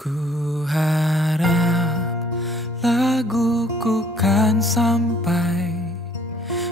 Ku harap laguku kan sampai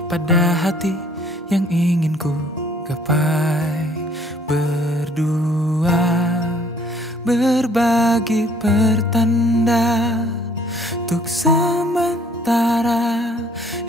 pada hati yang ingin ku gapai. Berdua berbagi pertanda Untuk sementara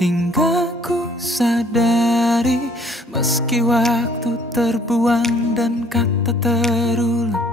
hingga ku sadari Meski waktu terbuang dan kata terulang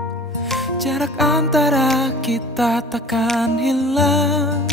kita takkan hilang.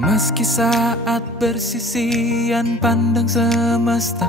Meski saat bersisian pandang semesta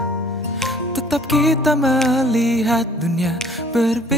Tetap kita melihat dunia berbeda.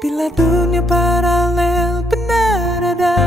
Bila dunia paralel benar ada.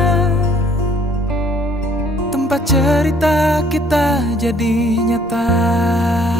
Tempat cerita kita jadi nyata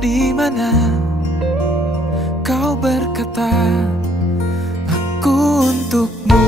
di mana kau berkata aku untukmu.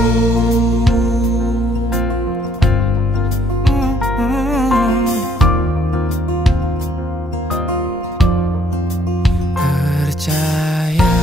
Percaya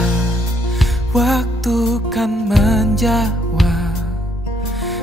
waktu kan menjawab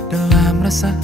dalam rasa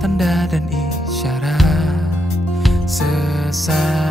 tanda dan isyarat kaulah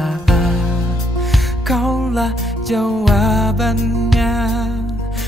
jawabannya.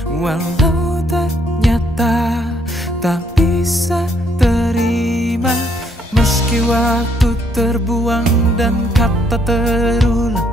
Walau ternyata tak bisa terima. Meski waktu terbuang dan kata terulang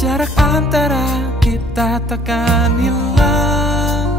jarak antara kita takkan hilang.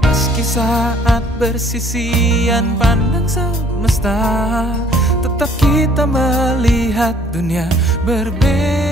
Meski saat bersisian pandang semesta Tetap kita melihat dunia berbeda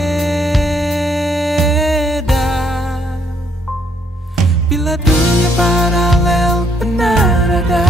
Bila dunia paralel benar ada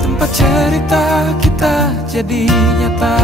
Tempat cerita kita jadi nyata.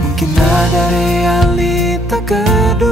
Mungkin ada realita kedua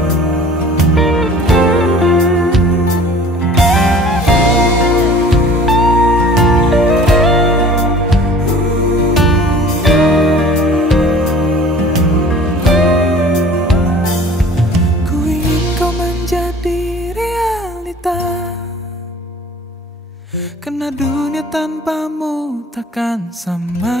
Dunia tanpamu takkan sama.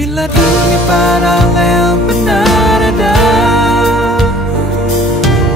Bila dunia paralel benar ada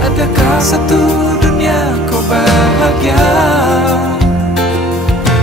Adakah satu dunia kau bahagia?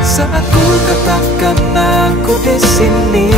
Saat ku katakan aku di sini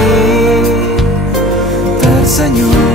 tersenyum